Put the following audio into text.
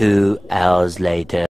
Two hours later.